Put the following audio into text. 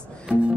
Yes.